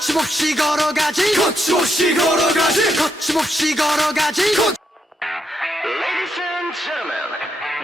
거침없이 걸어가지 거침없이 걸어가지 거침없이 걸어가지 거... Ladies and gentlemen,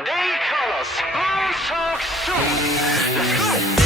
they call us 우석수 Let's go!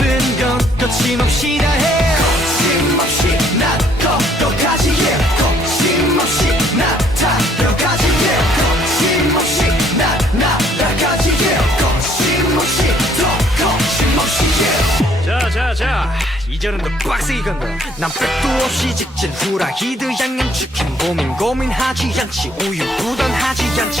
빡세게 간다 난 백도 없이 직진 후라이드 양념치킨. 고민 고민하지 않지. 우유 부단하지 않지.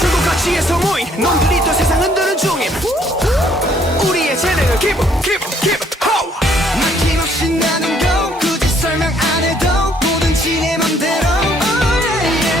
술과 같이 해서 모인 놈들이 또 세상 흔드는 중임 우리의 재능을 keep keep keep ho! 막힘없이 나는 거 굳이 설명 안 해도 뭐든지 내 맘대로.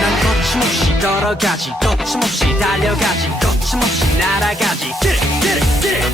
난 거침없이 걸어가지. 거침없이 달려가지. 거침없이 날아가지. Get it get it get it.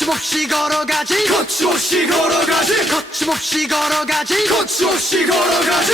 거침없이 걸어가지. 거침없이 걸어가지. 거침없이 걸어가지. 거침없이 걸어가지.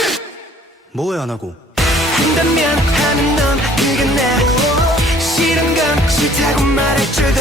뭐해 안 하고? 한다면 하는 넌 그건 나 싫은 건 싫다고 말할 줄도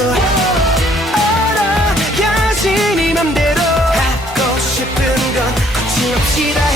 알아. 야신이 맘대로. 하고 싶은 건 거침없이 다.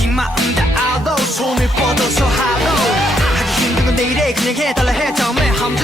이 마음 다 알아 손을 뻗어서 하도 하기 힘든 건 내일에 그냥 해달라 해. 다음에 하면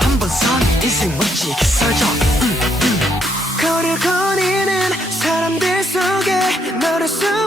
한번 선 인생 멋지게 살자. 음, 음. 걸을 거니는 사람들 속에 너를 쏟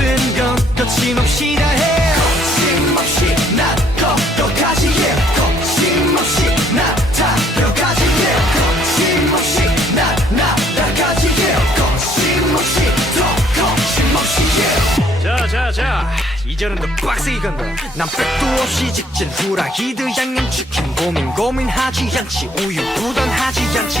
이전은 더 빡세게 간다 난 백도 없이 직진 후라이드 양념 치킨. 고민 고민하지 않지 우유 부단하지 않지.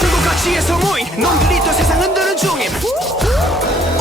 술과 가치의 소모인 놈들이 또 세상 흔드는 중임.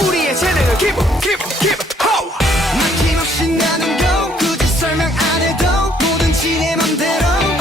우리의 재능을 keep up, keep up, keep up, ho! 막힘없이 나는 go 굳이 설명 안 해도 뭐든지 내 맘대로 oh,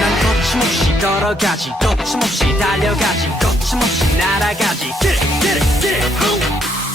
난 거침없이 걸어가지 거침없이 달려가지 거침없이 날아가지. Get it,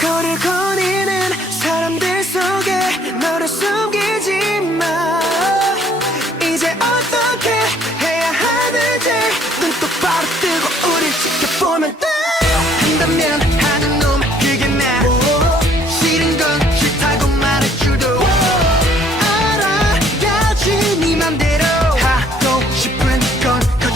걸을 걸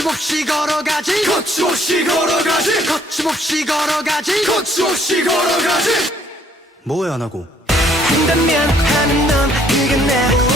거침없이 걸어가지. 거침없이 걸어가지. 거침없이 걸어가지. 거침없이 걸어가지. 뭐해 안 하고? 한다면 하는 넌 그게 나